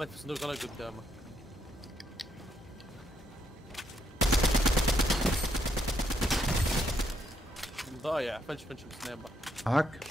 أحمد في صندوق غلط قدامك ضايع. فنش فنش بسنايبر معك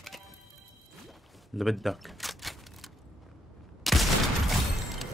اللي بدك.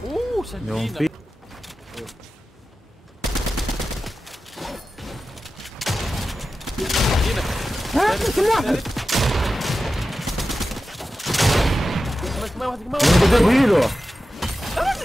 أوه سكينه ثالث، ثالث. ما واحد. ما واحد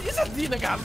is ka.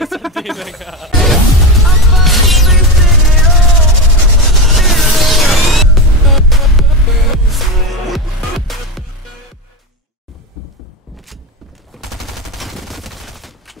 Isandina ka.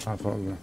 Ah, problem.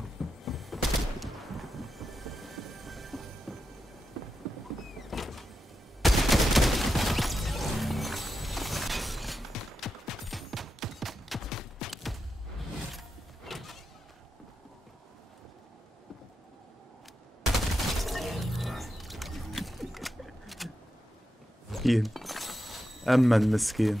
يسعد دينك يا عم. عفو الله مسكين أما المسكين.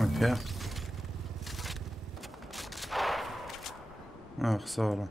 أوكي. آه خسارة.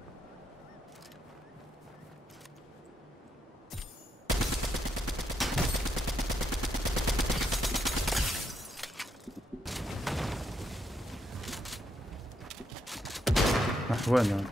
وين؟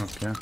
أوكي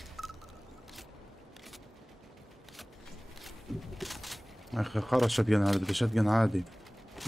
أخي خرج شotgun هذا بدي شotgun عادي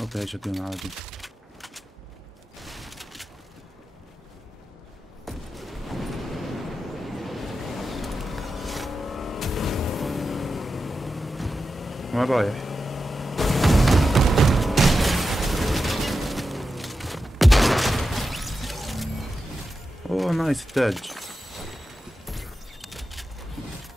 أوكي شotgun عادي وين رايح؟ اوه نايس التاج.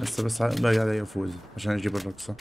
هسه بس باقي علي افوز عشان أجيب الرقصة.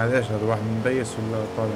إيش هذا واحد مبيس ولا طالع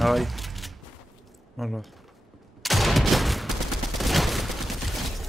هاي. مرة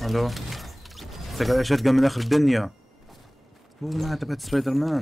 ألو قاعد شتقن من آخر الدنيا. هو ما تبعت سبايدر مان.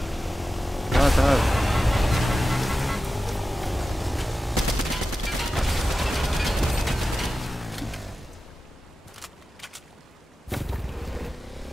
تعال تعال.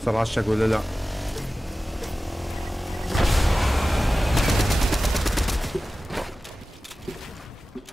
صار عشق ولا لا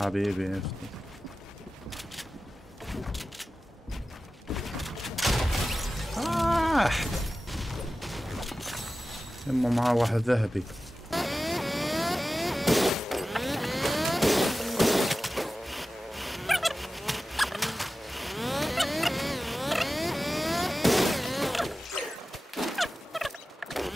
حبيبي آه. يما معاه واحد ذهبي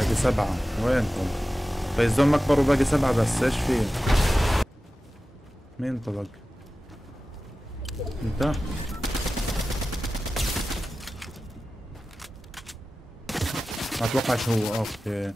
باقي سبعة وينكم؟ في zone أكبر وباقي سبعة بس إيش في؟ مين طلق؟ أنت؟ ما أتوقعش هو okay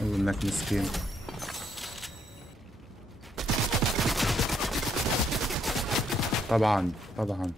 إنك مسكين طبعا طبعا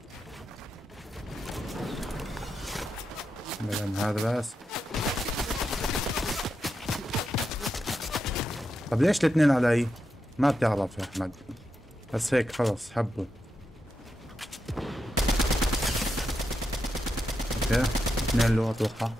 مدام هذا بس طب ليش الاثنين علي؟ ما بتعرف يا أحمد. بس هيك خلص حبه أوكي اثنين له أتوقع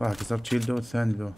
واحد كسرت شيلده والثاني له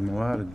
الموارد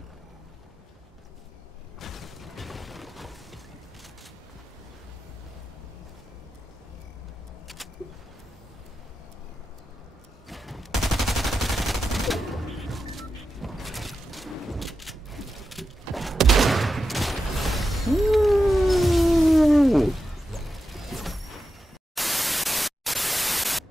أوه.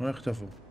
وين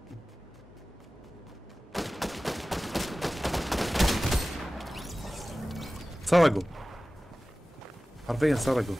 سرقوا حرفيا سرقوا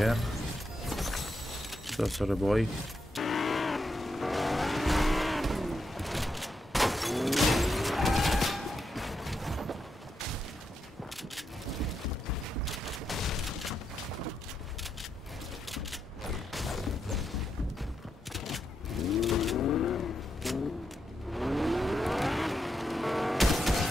اوكي شو سوري بوي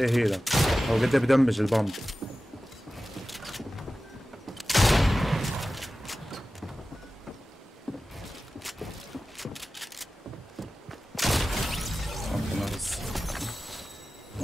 إيه هيلا أو قد إيه بدمج البامب؟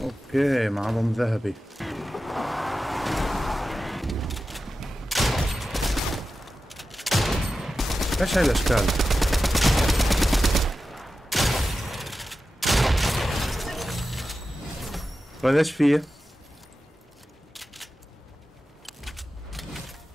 أوكي مع بوم ذهبي. إيش هاي الأشكال؟ إيش فيه؟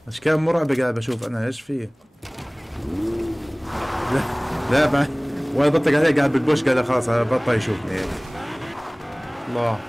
اشكال مرعبة قاعد بشوف أنا إيش فيه؟ لا لا بعد وأنا بطق عليه قاعد بالبوش قاعد خلاص بطل يشوفني الله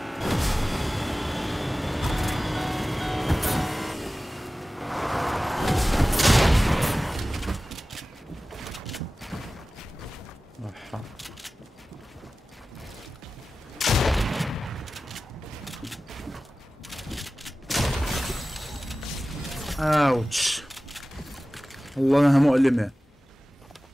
والله إنها مؤلمة.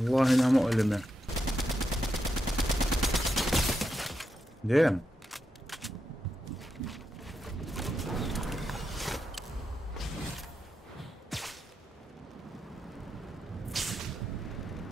والله إنها مؤلمة. ديم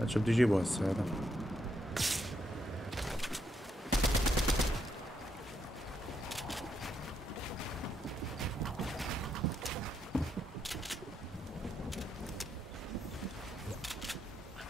شو بده يجيبه هسه هذا.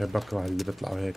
بكرة اللي بيطلعوا هيك.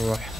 روح.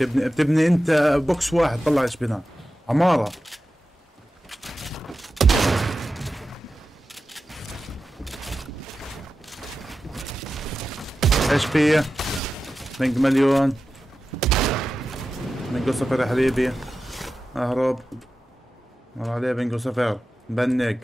بتبني بتبني انت بوكس واحد طلع إيش بناء عمارة. إيش فيه بنك مليون. بنك صفر يا حبيبي اهرب. مر عليه بنجو صفر بنق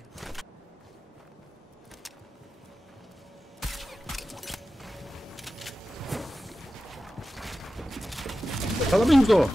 يلا بنجو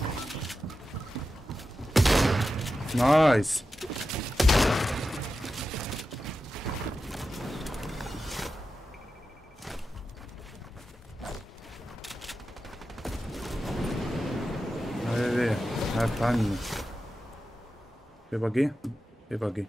نايس. هات عني في باقي في باقي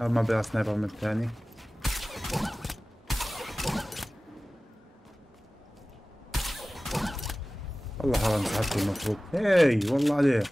أه ما بيلعب sniper من الثاني والله حرام سحبته المفروض. هاي والله عليه.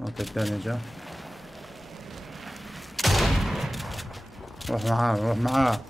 okay الثاني جا. روح معاه روح معاه.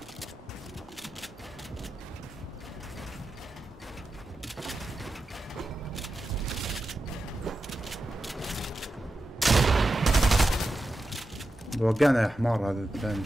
وقعنا يا حمار هذا الثاني.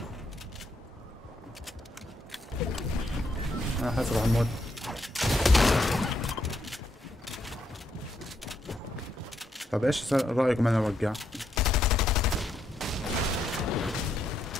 أنا حاسب على الموت طب إيش رايكم أنا اوقع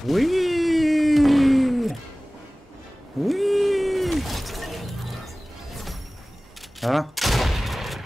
وي! وي! ها؟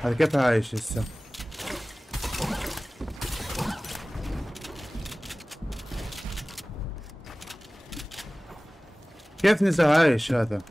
هذا كيف عايش لسه؟ كيف نزل عايش هذا؟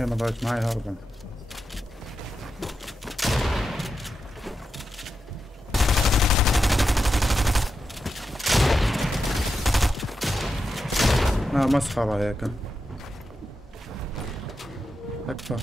هي ما ضاعت معي هربا ما مسخرة هيك. أكثر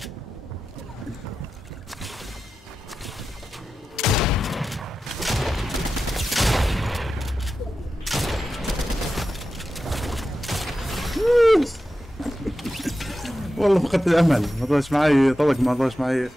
والله فقدت الأمل. ما ضلش معي طلق ما ضلش معي.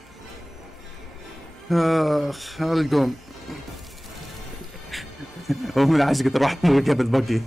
آخ القوم؟ هو من عشقة الرحمة وركب البقي